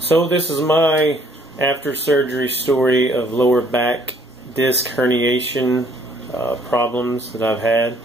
So this is my after surgery story of lower back disc herniation uh, problems that I've had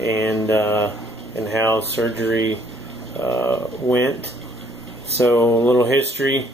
and uh, and how surgery uh, went. So a little history.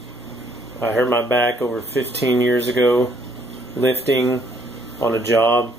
I hurt my back over 15 years ago lifting on a job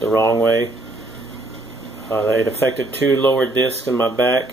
the wrong way. Uh, it affected two lower discs in my back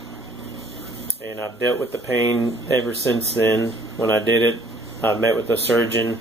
I've dealt with the pain ever since then. When I did it, I met with a surgeon.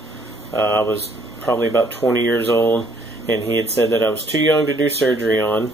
Uh, I was probably about 20 years old, and he had said that I was too young to do surgery on.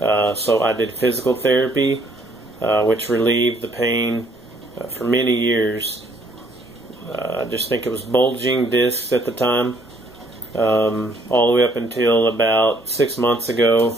Uh, so I did physical therapy, uh, which relieved the pain uh, for many years. Uh, I just think it was bulging discs at the time. Um, all the way up until about six months ago,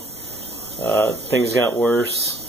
uh, things got worse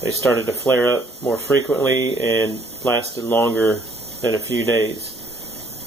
they started to flare up more frequently and lasted longer than a few days.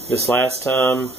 This last time,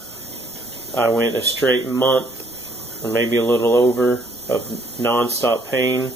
I went a straight month, or maybe a little over, of nonstop pain.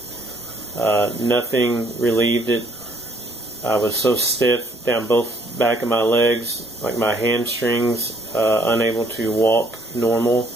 Uh, nothing relieved it. I was so stiff down both back of my legs, like my hamstrings, uh, unable to walk normal,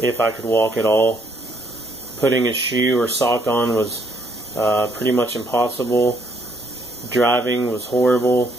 if I could walk at all. Putting a shoe or sock on was uh, pretty much impossible. Driving was horrible.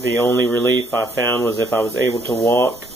The only relief I found was if I was able to walk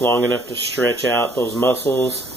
long enough to stretch out those muscles.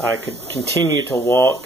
I could continue to walk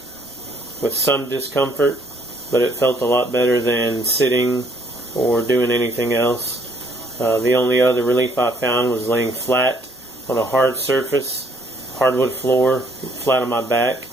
with some discomfort, but it felt a lot better than sitting or doing anything else. Uh, the only other relief I found was laying flat on a hard surface, hardwood floor, flat on my back,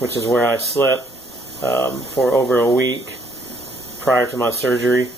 which is where I slept um, for over a week prior to my surgery.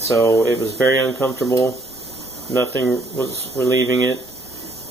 So it was very uncomfortable. Nothing was relieving it.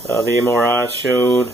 Uh, the MRI showed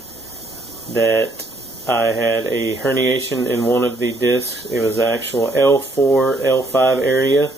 that I had a herniation in one of the discs. It was the actual L4, L5 area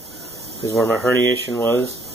is where my herniation was.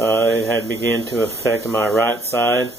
Uh, it had begun to affect my right side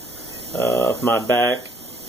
uh, of my back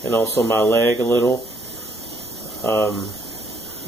and also my leg a little. Um,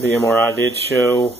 the MRI did show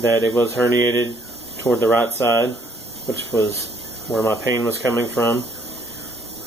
that it was herniated toward the right side, which was where my pain was coming from.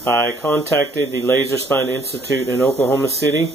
I contacted the Laser Spine Institute in Oklahoma City,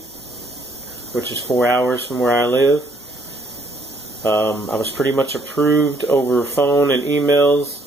which is four hours from where I live. Um, I was pretty much approved over phone and emails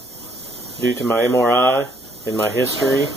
due to my MRI and my history.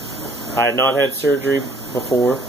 I had not had surgery before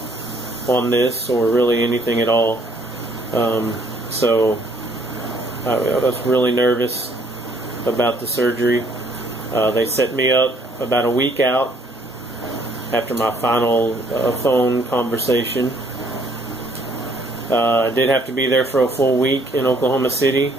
on this or really anything at all. Um, so I, was really nervous about the surgery. Uh, they set me up about a week out after my final uh, phone conversation. Uh, I did have to be there for a full week in Oklahoma City.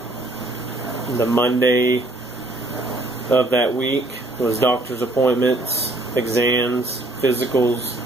The Monday of that week was doctor's appointments, exams, physicals.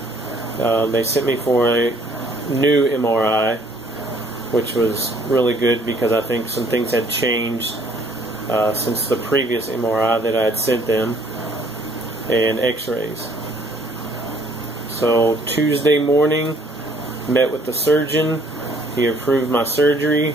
Uh, they sent me for a new MRI which was really good because I think some things had changed uh, since the previous MRI that I had sent them and x-rays. So Tuesday morning, met with the surgeon. He approved my surgery,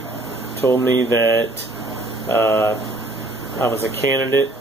told me that uh, I was a candidate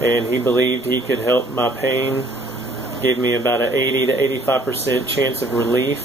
and he believed he could help my pain, gave me about an 80 to 85% chance of relief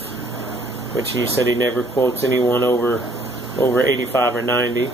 which he said he never quotes anyone over over 85 or 90.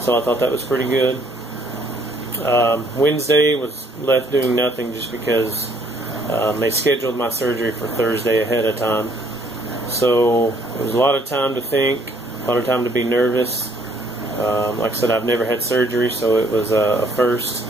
So I thought that was pretty good. Um, Wednesday was left doing nothing just because um, they scheduled my surgery for Thursday ahead of time. So it was a lot of time to think, a lot of time to be nervous. Um, like I said, I've never had surgery, so it was a, a first.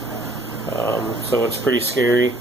Um, so it's pretty scary.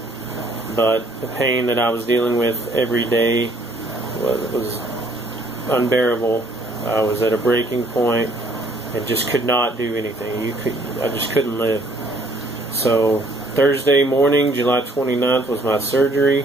But the pain that I was dealing with every day was, was unbearable. I was at a breaking point and just could not do anything. You could, I just couldn't live. So Thursday morning, July 29th, was my surgery.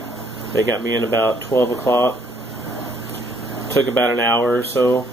They got me in about 12 o'clock. Took about an hour or so.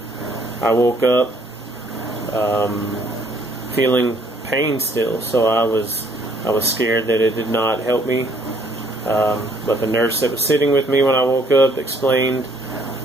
I woke up um, feeling pain still, so I was I was scared that it did not help me. Um, but the nurse that was sitting with me when I woke up explained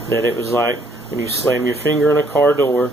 that it was like when you slam your finger on a car door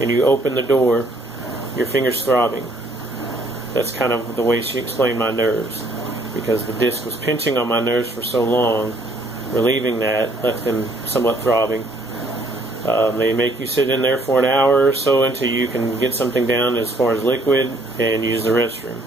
and you open the door, your finger's throbbing. that's kind of the way she explained my nerves because the disc was pinching on my nerves for so long. Relieving that left them somewhat throbbing. Um, they make you sit in there for an hour or so until you can get something down as far as liquid and use the restroom.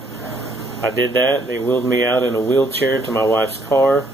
I did that. They wheeled me out in a wheelchair to my wife's car,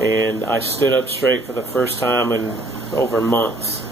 and I stood up straight for the first time in over months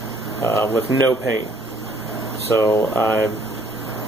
uh, with no pain. So I,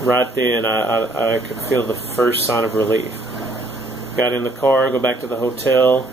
right then, I, I, I could feel the first sign of relief. Got in the car, go back to the hotel.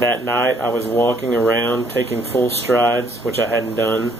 That night, I was walking around, taking full strides, which I hadn't done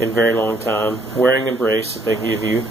in a very long time, wearing a brace that they give you,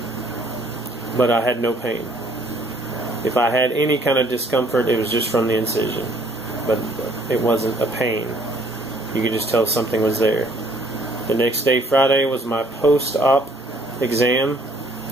but I had no pain. If I had any kind of discomfort, it was just from the incision, but it wasn't a pain. You could just tell something was there. The next day, Friday, was my post op exam.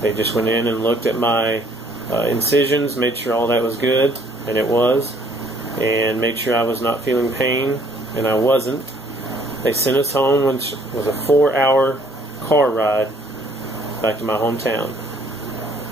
They just went in and looked at my uh, incisions, made sure all that was good, and it was, and made sure I was not feeling pain, and I wasn't. They sent us home, which was a four hour car ride back to my hometown.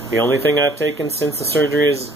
The only thing I've taken since the surgery is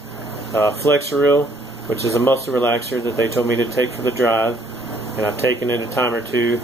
uh, Flexeril, which is a muscle relaxer that they told me to take for the drive, and I've taken it a time or two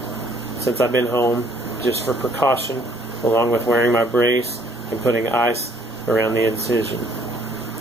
since I've been home just for precaution, along with wearing my brace and putting ice around the incision.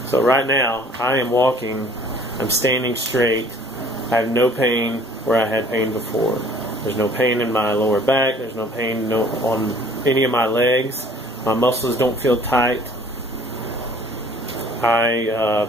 So right now, I am walking, I'm standing straight, I have no pain where I had pain before. There's no pain in my lower back, there's no pain no, on any of my legs, my muscles don't feel tight. I uh,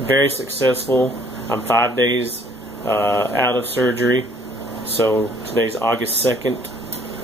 very successful. I'm five days uh, out of surgery, so today's August 2nd,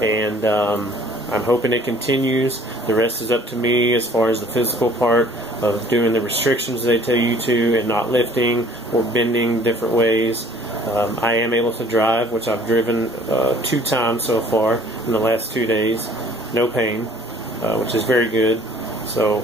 and um, I'm hoping it continues. The rest is up to me as far as the physical part of doing the restrictions they tell you to and not lifting or bending different ways. Um, I am able to drive, which I've driven uh, two times so far in the last two days. No pain, uh, which is very good. So,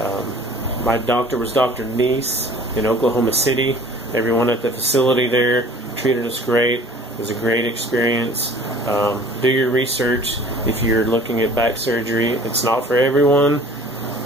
um, my doctor was Dr. Neese in Oklahoma City. Everyone at the facility there treated us great. It was a great experience. Um, do your research if you're looking at back surgery. It's not for everyone,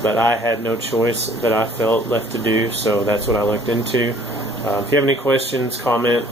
but I had no choice that I felt left to do, so that's what I looked into. Uh, if you have any questions, comment,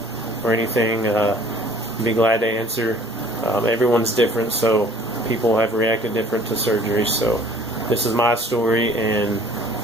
or anything, uh, I'd be glad to answer. Um, everyone's different, so people have reacted different to surgery. So this is my story, and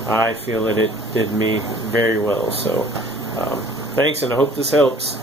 I feel that it did me very well. So um, thanks, and I hope this helps.